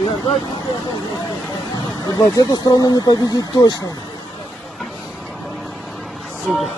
Ебать, эту страну не победить точно. Сука.